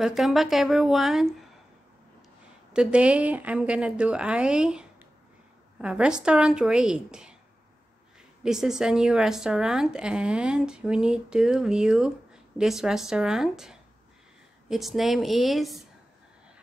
Welcome back everyone. Today I'm gonna do a, a restaurant raid. This is a new restaurant and we need to view this restaurant. Its name is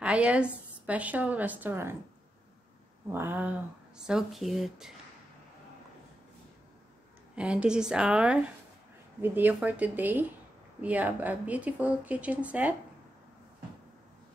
Haya's Special Restaurant. Wow, so cute. And this is our video for today. We have a beautiful kitchen set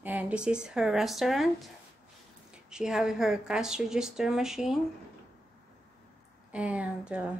and this is her restaurant. She have her cash register machine. And uh,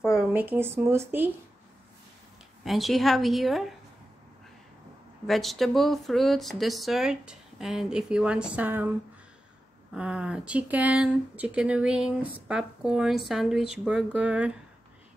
for making smoothie. And she have here vegetable fruits dessert. And if you want some uh, chicken chicken wings popcorn sandwich burger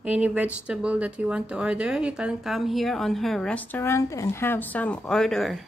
any vegetable that you want to order you can come here on her restaurant and have some order.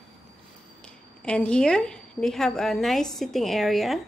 And here they have a nice sitting area.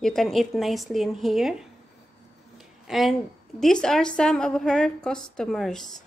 You can eat nicely in here. And these are some of her customers.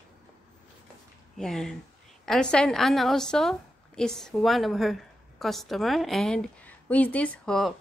Yeah Elsa and Anna also is one of her customer. And with this? Hulk.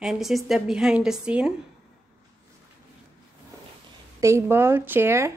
And this is the behind the scene table, chair,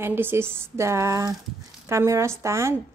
and this is the camera stand.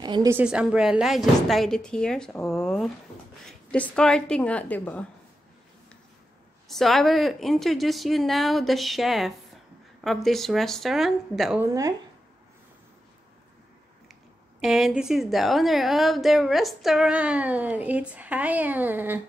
And this is umbrella. I just tied it here. Oh, discarding nga, diba? So I will introduce you now the chef of this restaurant, the owner. And this is the owner of the restaurant. It's Haya.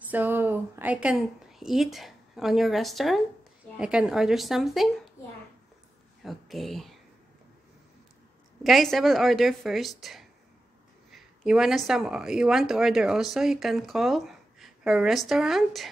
So I can eat on your restaurant? Yeah. I can order something? Yeah. Okay. Guys, I will order first. You wanna some you want to order also, you can call her restaurant.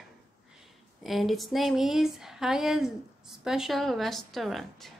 And its name is Haya's Special Restaurant.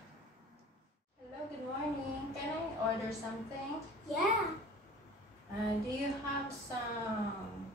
Hello, good morning. Can I order something? Yeah. Uh, do you have some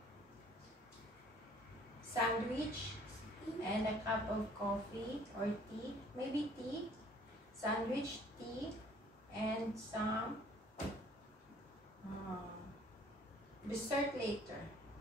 sandwich and a cup of coffee or tea, maybe tea, sandwich, tea, and some um, dessert later.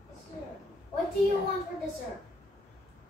Dessert. What do you want for dessert?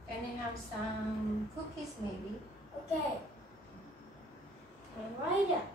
Can you have some cookies maybe? Okay. And right up.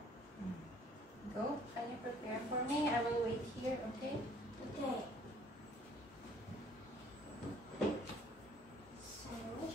Go, can you prepare for me? I will wait here, okay? Okay. Sandwich.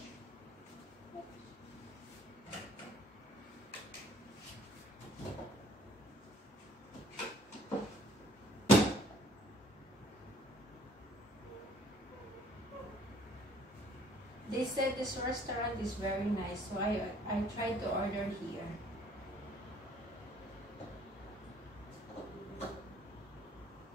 They said this restaurant is very nice, so I, I tried to order here.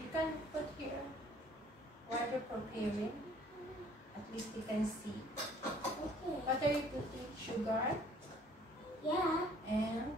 You can put here while you're preparing. At least you can see. Okay. What are you putting? Sugar Yeah. and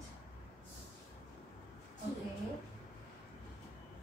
okay.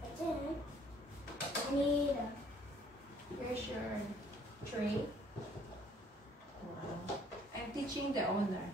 That's it. I need a Here's your tray. Wow. I'm teaching the owner.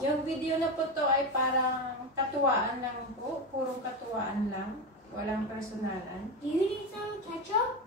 Yung video na po to ay parang katuwaan lang po. Purong katuwaan lang. Walang personalan. Do you need some ketchup?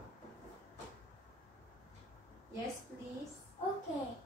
Yes, please. Okay.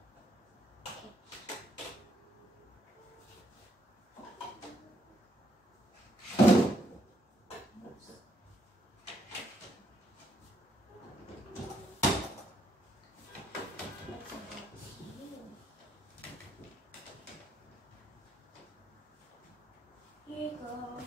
You go.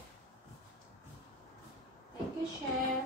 Thank you, chef.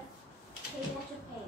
Okay, you have to pay.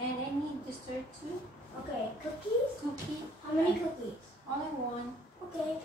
And I need dessert too. Okay, cookies? Cookie. How many cookies? Only one. Okay,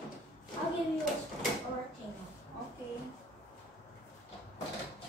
I'll give you a or a table. Okay.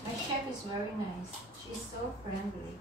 My chef is very nice. She's so friendly.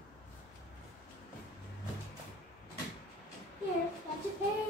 Here, that's a pay.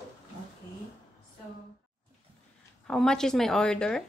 Okay. So, how much is my order?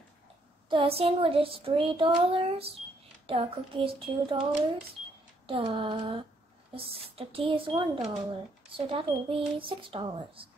The sandwich is three dollars. The cookie is two dollars. The the tea is one dollar. So that will be six dollars.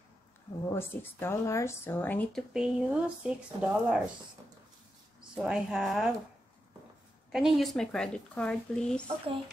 Oh, six dollars. So I need to pay you six dollars. So I have. Can you use my credit card, please? Okay.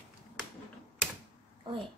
Okay.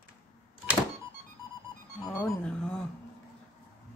Oh no.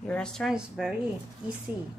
Your restaurant is very easy.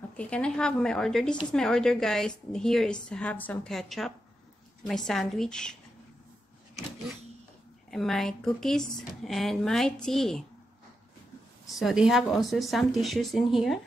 Okay, can I have my order? This is my order, guys. Here is have some ketchup, my sandwich, and my cookies, and my tea. So they have also some tissues in here.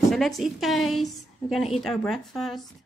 So let's eat, guys. We're gonna eat our breakfast.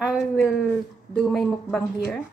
I will do my mukbang here.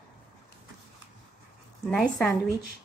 Nice sandwich.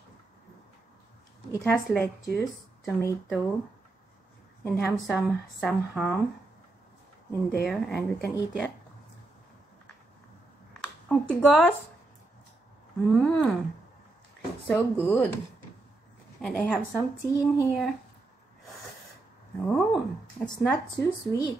It has lettuce, tomato, and have some some ham in there, and we can eat it. Oh, Ang tigas! Mmm, so good. And I have some tea in here. Oh, it's not too sweet.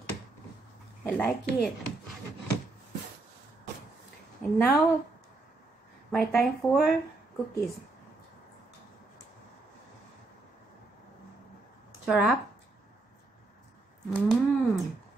I like it. And now, my time for cookies. Sarap. Mmm.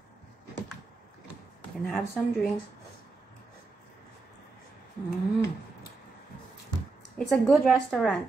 Can have some drinks. Mmm. It's a good restaurant.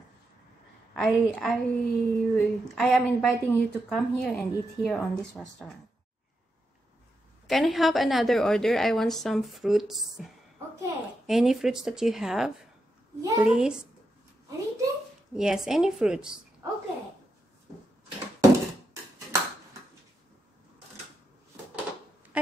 I I I am inviting you to come here and eat here on this restaurant. Can I have another order? I want some fruits. Okay. Any fruits that you have, Yeah. please? Anything? Yes, any fruits.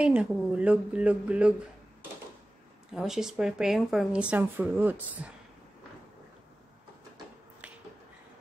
Ay, nahulog, lug, lug. Oh, she's preparing for me some fruits.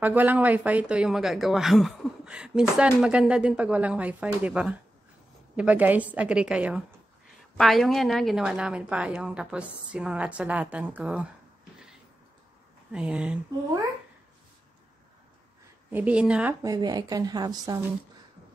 Pag walang wifi, ito yung magagawa mo. Minsan, maganda din pag walang wifi, di ba? Di ba guys? Agree kayo? Payong yan ha, ginawa namin payong. Tapos, sinulat-sulatan ko. Ayan. More? Maybe enough. Maybe I can have some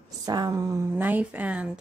some knife and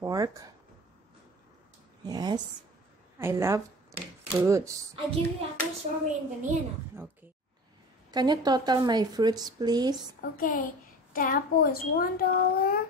fork. Yes. I love fruits. I give you apple, strawberry, and banana. Okay. Can you total my fruits, please? Okay. The apple is one dollar.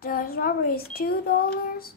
The strawberry is two dollars.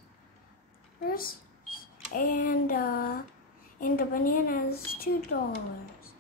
And uh, and the banana is two dollars.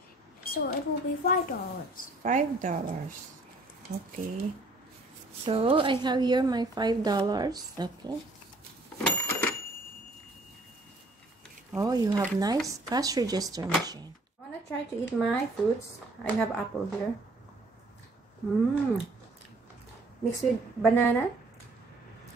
So it will be five dollars. Five dollars. Okay. So I have here my five dollars. Okay. Oh, you have nice cash register machine. I wanna try to eat my fruits. I have apple here. Mmm. Mixed with banana.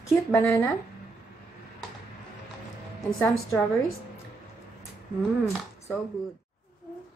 Cute banana. And some strawberries. Mmm. So good.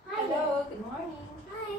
Hi. Hello. Good morning. Hi.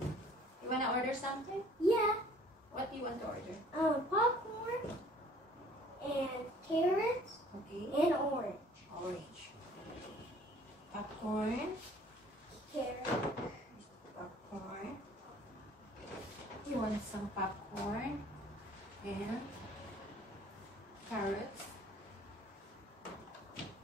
You wanna order something? What do you want to order? Um, popcorn and carrots Okay. and orange. Orange. Popcorn. Carrot. Popcorn. You want some popcorn and carrots.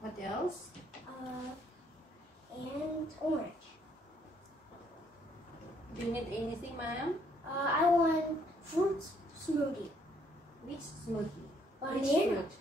What else? Uh, and orange. Do you need anything, ma'am? Uh, I want fruit smoothie. Which smoothie? Which Banana. fruit?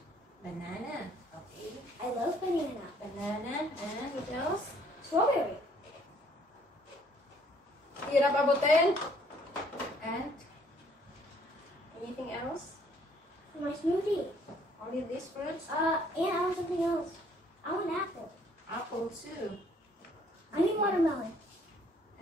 Banana. Okay. I love banana. Banana and what else? Strawberry. Hirap abutin. And anything else? For my smoothie. Only these fruits? Uh, and I want something else. I want apple. Apple too. I need watermelon.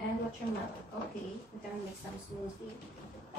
And watermelon. Okay, we're gonna make some smoothie.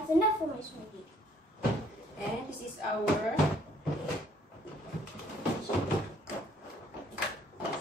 That's enough for my smoothie. And this is our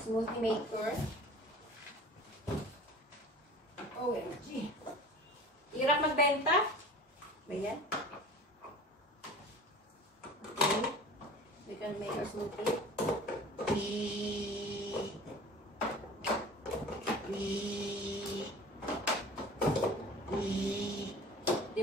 smoothie maker. OMG. Hirap magbenta? Ba yan? Okay. We can make our smoothie.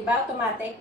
Diba automatic?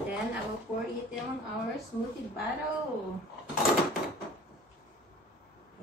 Then I will pour it on our smoothie bottle.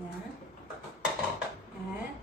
Yeah. And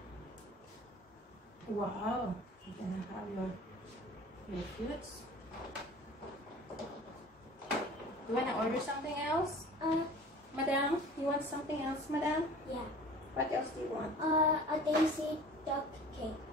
Wow. You're gonna have your, your fruits. You wanna order something else? Uh, Madam, you want something else, madam? yeah. What else do you want? Uh, a Daisy Duck cake.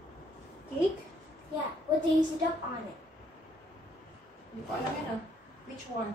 Cake? Yeah, with Daisy Duck on it. You ko alam yun ah. Which one?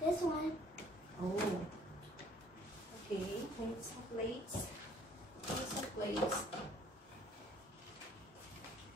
This one. Oh. Okay, need some plates. Need some plates.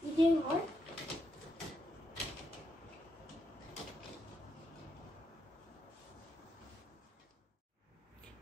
You doing more?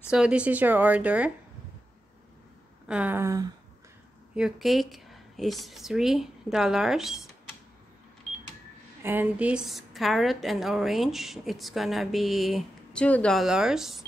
So this is your order. Uh, your cake is three dollars, and this carrot and orange it's gonna be two dollars.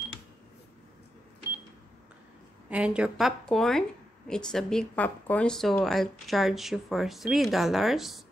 And your popcorn, it's a big popcorn, so I'll charge you for three dollars.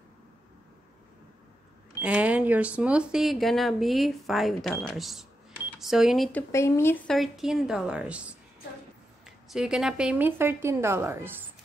And your smoothie gonna be five dollars. So you need to pay me $13. So you're gonna pay me $13. I I had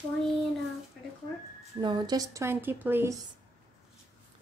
20 in a credit card. No, just 20 please.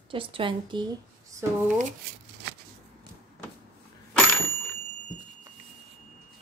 Just 20. So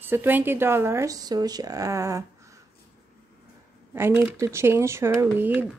So $20. So uh I need to change her with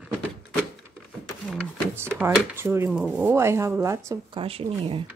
Oh, it's hard to remove. Oh, I have lots of cash in here.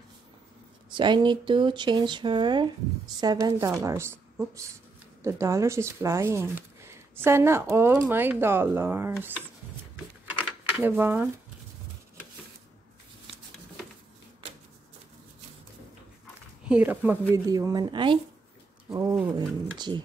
So I need to change her $7. Oops. The dollars is flying. Sana all my dollars. Diba? Hirap mag-video man ay. OMG.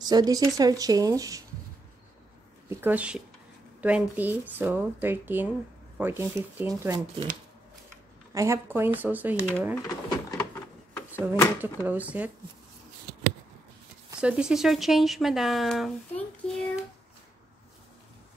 So this is her change. Because she, 20 so 13 14 15 20 I have coins also here so we need to close it so this is your change madam Thank you.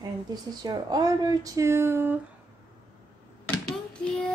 and this is your order too Thank you.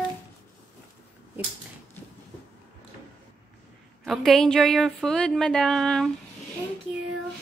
Okay enjoy your food madam Thank you.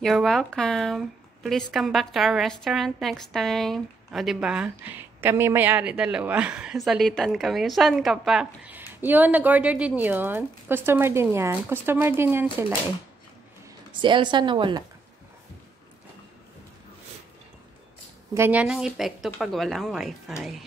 You're welcome. Please come back to our restaurant next time. O, ba? Kami may-ari dalawa. Salitan kami. Saan ka pa? Yun, nag-order din yun. Customer din yan. Customer din yan sila eh. Si Elsa nawala. Ganyan ang epekto pag walang wifi.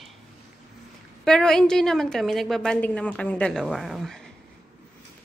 Pero enjoy naman kami. Nagbabanding naman kami dalawa. oh.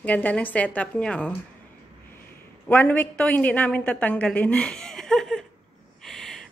Ganda ng setup niya, oh. One week to, hindi namin tatanggalin.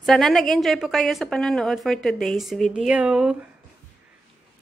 Sana nag-enjoy po kayo sa panonood for today's video.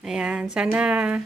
Ayan, sana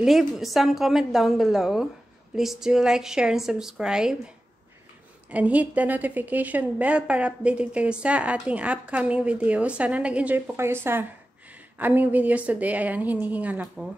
leave some comment down below. Please do like, share, and subscribe. And hit the notification bell para updated kayo sa ating upcoming videos. Sana nag-enjoy po kayo sa aming videos today. Ayan, hinihingal ako.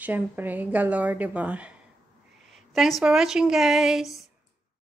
Siyempre, galore, ba? Thanks for watching, guys!